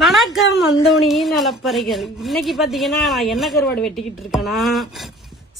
வணக்கம் வந்தோனி நலப்பறைகள். இன்னைக்கு பாத்தீங்கன்னா நான் என்ன கருவாடு வெட்டிக்கிட்டு இருக்கேன்னா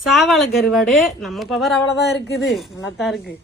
சாவாழ கருவாடு. நம்ம பவர் அவ்வளவுதான் இருக்குது. நல்லா தான் இருக்கு.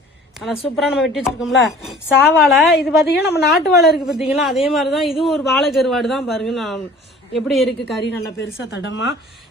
நல்லா சூப்பரா நம்ம வெட்டி வச்சிருக்கோம்ல. சாவாழை இது பாத்தீங்கன்னா நம்ம நாட்டு வாழை இருக்கு பாத்தீங்களா? அதே மாதிரிதான் இதுவும் ஒரு வாழை கருவாடு தான் பாருங்க. நான் எப்படி இருக்கு கறி நல்லா பெருசா தடமா.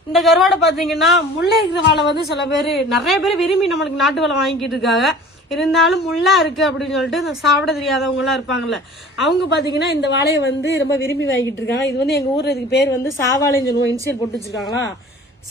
இந்த கருவாடை பாத்தீங்கன்னா முல்லை இருக்கிற வாழை வந்து சில பேர் நிறைய பேர் விரும்பி நம்மளுக்கு நாட்டு வாழை வாங்கிட்டு இருக்காங்க. இருந்தாலும் முள்ளா இருக்கு அப்படின்னு சொல்லிட்டு இந்த சாப்பிட தெரியாதவங்கள்லாம் இருப்பாங்கல்ல. அவங்க பாத்தீங்கன்னா இந்த வாழையை வந்து ரொம்ப விரும்பி வாங்கிட்டு இருக்காங்க. இது வந்து எங்க ஊர்ல இதுக்கு பேர் வந்து சாவாழைன்னு சொல்லுவோம். இன்சியல் போட்டு வச்சிருக்காங்களா?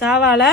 சாவாழை.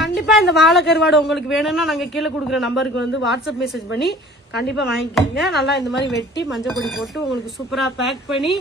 கண்டிப்பா இந்த வாழை கருவாடு உங்களுக்கு வேணும்னா நாங்க கீழே கொடுக்குற நம்பருக்கு வந்து வாட்ஸ்அப் மெசேஜ் பண்ணி கண்டிப்பா வாங்கிக்கோங்க. நல்லா இந்த மாதிரி வெட்டி மஞ்சள் பொடி போட்டு உங்களுக்கு சூப்பரா பேக் பண்ணி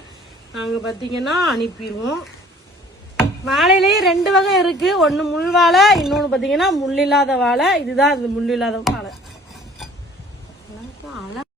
நாங்க பாத்தீங்கன்னா அனுப்பிடுவோம். வாழையிலேயே ரெண்டு வகை இருக்கு. ஒன்னு முள் வாழை இன்னொன்னு பாத்தீங்கன்னா முள் இல்லாத வாழை. இதுதான் இந்த முள் இல்லாத வாழை. 好了挂好了